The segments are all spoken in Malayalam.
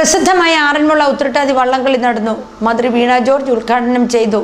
പ്രസിദ്ധമായ ആറന്മുള ഉത്രട്ടാതി വള്ളംകളി നടന്നു. മന്ത്രി വീണ ജോർജ് ഉദ്ഘാടനം ചെയ്തു.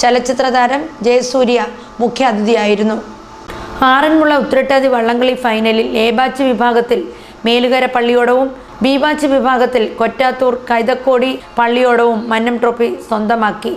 ചലച്ചിത്ര താരം ജയസൂര്യ മുഖ്യ അതിഥിയായിരുന്നു ആറന്മുള ഉത്രട്ടാതി വള്ളംകളി ഫൈനലിൽ എ ബാച്ച് വിഭാഗത്തിൽ മേലുകര പള്ളിയോടവും ബി ബാച്ച് വിഭാഗത്തിൽ കൊറ്റാത്തൂർ കൈതക്കോടി പള്ളിയോടവും മന്നം ട്രോഫി സ്വന്തമാക്കി.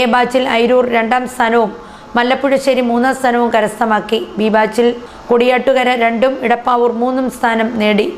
എ ബാച്ചിൽ അയിരൂർ രണ്ടാം സ്ഥാനവും മല്ലപ്പുഴശ്ശേരി മൂന്നാം സ്ഥാനവും കരസ്ഥമാക്കി. ബി ബാച്ചിൽ കൊടിയാട്ടുകര രണ്ടും ഇടപ്പാവൂർ മൂന്നും സ്ഥാനം നേടി.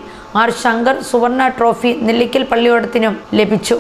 ആർ ശങ്കർ സുവർണ ട്രോഫി നെല്ലിക്കൽ പള്ളിയോടത്തിനും ലഭിച്ചു.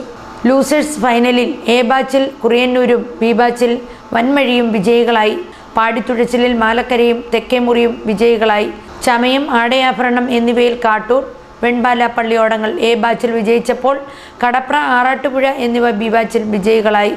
ലൂസേഴ്സ് ഫൈനലിൽ എ ബാച്ചിൽ കുറിയന്നൂരും ബി ബാച്ചിൽ വൻമഴിയും വിജയികളായി. പാടിത്തുഴച്ചിലിൽ മാലക്കരയും തെക്കേമുറിയും വിജയികളായി. ചമയം ആടയാഭരണം എന്നിവയിൽ കാട്ടൂർ വെൺപാല പള്ളിയോടങ്ങൾ എ ബാച്ചിൽ വിജയിച്ചപ്പോൾ കടപ്ര ആറാട്ടുപുഴ എന്നിവ ബി ബാച്ചിൽ വിജയികളായി.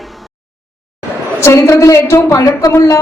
ചരിത്രത്തിലെ ഏറ്റവും പഴക്കമുള്ള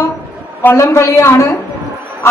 വള്ളം കളിയാണ്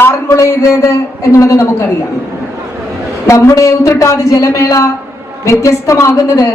ആറന്മുളയിലേത് എന്നുള്ളത് നമുക്കറിയാം. നമ്മുടെ ഉത്രട്ടാതി ജലമേള വ്യത്യസ്തമാകുന്നത്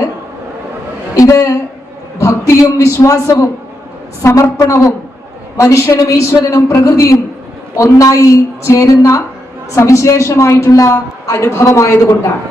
ഇത് ഭക്തിയും വിശ്വാസവും സമർപ്പണവും മനുഷ്യനും ഈശ്വരനും പ്രകൃതിയും ഒന്നായി ചേരുന്ന സവിശേഷമായിട്ടുള്ള അനുഭവമായതുകൊണ്ടാണ്.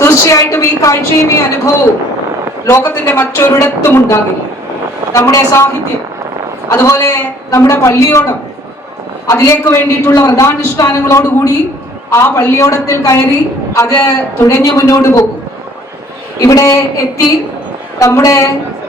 തീർച്ചയായിട്ടും ഈ കാഴ്ചയും ഈ അനുഭവവും ലോകത്തിന്റെ മറ്റൊരിടത്തും ഉണ്ടാകില്ല. നമ്മുടെ സാഹിത്യം അതുപോലെ നമ്മുടെ പള്ളിയോടം അതിലേക്ക് വേണ്ടിയിട്ടുള്ള വ്രതാനുഷ്ഠാനങ്ങളോടുകൂടി ആ പള്ളിയോടത്തിൽ കയറി അത് തുഴഞ്ഞു മുന്നോട്ട് പോകും. ഇവിടെ എത്തി നമ്മുടെ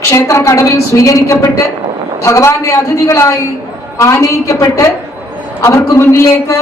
ക്ഷേത്ര കടവിൽ സ്വീകരിക്കപ്പെട്ട് ഭഗവാന്റെ അതിഥികളായി ആനയിക്കപ്പെട്ട് അവർക്ക് മുന്നിലേക്ക്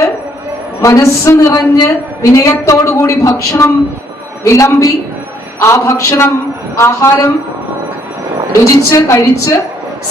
മനസ്സ് നിറഞ്ഞ് വിനയത്തോടുകൂടി ഭക്ഷണം വിളമ്പി ആ ഭക്ഷണം ആഹാരം രുചിച്ച് കഴിച്ച്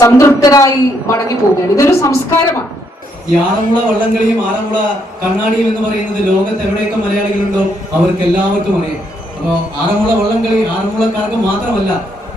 സംതൃപ്തരായി മടങ്ങി പോവുകയാണ് ഇതൊരു സംസ്കാരമാണ്. ഈ ആറന്മുള വള്ളംകളിയും ആറന്മുള കണ്ണാടിയും എന്ന് പറയുന്നത് ലോകത്ത് എവിടെയൊക്കെ മലയാളികളുണ്ടോ അവർക്ക് എല്ലാവർക്കും അറിയാം. അപ്പോൾ ആറന്മുള വള്ളംകളി ആറന്മുളക്കാർക്ക് മാത്രമല്ല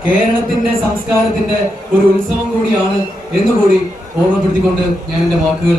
കേരളത്തിന്റെ സംസ്കാരത്തിന്റെ ഒരു ഉത്സവം കൂടിയാണ് എന്നുകൂടി ഓർമ്മപ്പെടുത്തിക്കൊണ്ട് ഞാൻ എന്റെ വാക്കുകൾ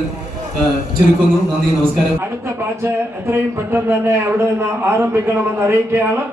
ചുരുക്കുന്നു. നന്ദി നമസ്കാരം. അടുത്ത ബാച്ച് എത്രയും പെട്ടെന്ന് തന്നെ അവിടെ നിന്ന് ആരംഭിക്കണമെന്ന് അറിയിക്കുകയാണ്.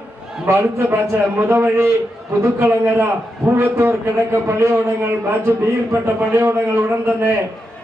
അടുത്ത ബാച്ച് മുതവഴി പുതുക്കളങ്ങര പൂവത്തൂർ കിഴക്ക് പള്ളിയോടങ്ങൾ ബാച്ച് ബിയിൽപ്പെട്ട പള്ളിയോടങ്ങൾ ഉടൻ തന്നെ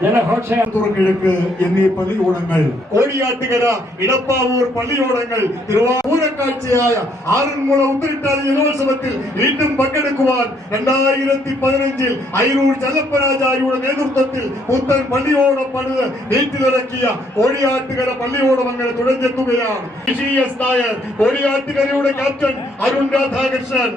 ജനഘോഷ കിഴക്ക് എന്നീ പള്ളിയോടങ്ങൾ കോടിയാട്ടുകര ഇടപ്പാവൂർ പള്ളിയോടങ്ങൾ തിരുവാപൂരക്കാഴ്ചയായ ആറന്മുള ഉത്തരിട്ടാതി ജലോത്സവത്തിൽ വീണ്ടും പങ്കെടുക്കുവാൻ രണ്ടായിരത്തി പതിനഞ്ചിൽ ഐരൂർ ചല്ലപ്പരാജാരിയുടെ നേതൃത്വത്തിൽ പുത്തൻ പള്ളിയോടം പണിത് വീട്ടിലിറക്കിയ കോടിയാട്ടുകര പള്ളിയോടം അങ്ങനെ തുഴഞ്ഞെത്തുകയാണ് ജി എസ് നായർ കോടിയാട്ടുകരയുടെ ക്യാപ്റ്റൻ അരുൺ രാധാകൃഷ്ണൻ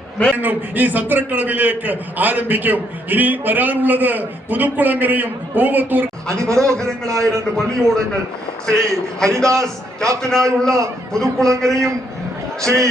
വേണം ഈ സത്രക്കടവിലേക്ക് ആരംഭിക്കും. ഇനി വരാനുള്ളത് പുതുക്കുളങ്ങരയും പൂവത്തൂർ അതിമനോഹരങ്ങളായ രണ്ട് പള്ളിയോടങ്ങൾ. ശ്രീ ഹരിദാസ് ക്യാപ്റ്റനായുള്ള പുതുക്കുളങ്ങരയും ശ്രീ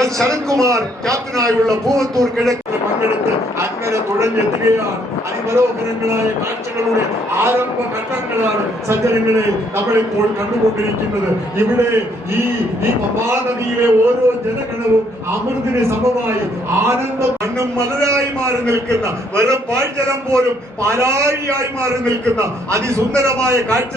എസ് ശരത്കുമാർ ക്യാപ്റ്റനായുള്ള പൂവത്തൂർ കിഴക്കിൽ പങ്കെടുത്ത് അങ്ങനെ തുഴഞ്ഞെത്തുകയാണ്. അതിമനോഹരങ്ങളായ കാഴ്ചകളുടെ ആരംഭ ഘട്ടങ്ങളാണ് സജ്ജനങ്ങളെ നമ്മളിപ്പോൾ കണ്ടുകൊണ്ടിരിക്കുന്നത്. ഇവിടെ ഈ ഈ പമ്പാനദിയിലെ ഓരോ ജനഗണവും അമൃതിന് സമമായി ആനന്ദ കണ്ണും മലരായി മാറി നിൽക്കുന്ന വെറും പാഴ്ജലം പോലും പാലാഴിയായി മാറി നിൽക്കുന്ന അതിസുന്ദരമായ കാഴ്ച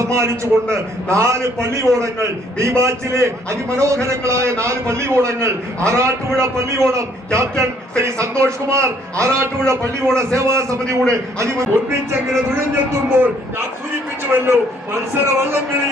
സമ്മാനിച്ചുകൊണ്ട് നാല് പള്ളിയോടങ്ങൾ ബീബാച്ചിലെ അതിമനോഹരങ്ങളായ നാല് പള്ളിയോടങ്ങൾ ആറാട്ടുപുഴ പള്ളിയോടം ക്യാപ്റ്റൻ ശ്രീ സന്തോഷ് കുമാർ ആറാട്ടുപുഴ പള്ളിയോട സേവാ സമിതിയുടെ അതി ഒന്നിച്ചങ്ങനെ തുഴഞ്ഞെത്തുമ്പോൾ ഞാൻ സൂചിപ്പിച്ചുവല്ലോ മത്സര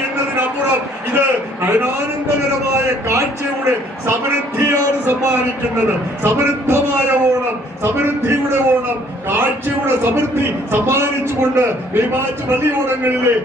എന്നതിനപ്പുറം ഇത് നയനാനന്ദകരമായ കാഴ്ചയുടെ സമൃദ്ധിയാണ് സമ്മാനിക്കുന്നത്. സമൃദ്ധമായ ഓണം സമൃദ്ധിയുടെ ഓണം കാഴ്ചയുടെ സമൃദ്ധി സമ്മാനിച്ചുകൊണ്ട് വിമാച്ച് പള്ളിയോടങ്ങളിലെ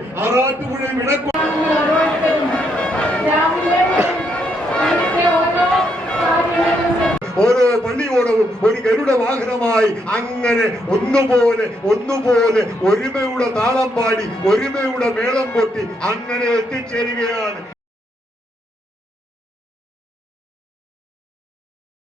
Yeah, ഇടക്കു ഓരോ പള്ളിയോടവും ഒരു ഗരുഡ വാഹനമായി അങ്ങനെ ഒന്നുപോലെ ഒന്നുപോലെ ഒരുമയുടെ താളം പാടി ഒരുമയുടെ മേളം കൊട്ടി അങ്ങനെ എത്തിച്ചേരുകയാണ്.